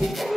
people.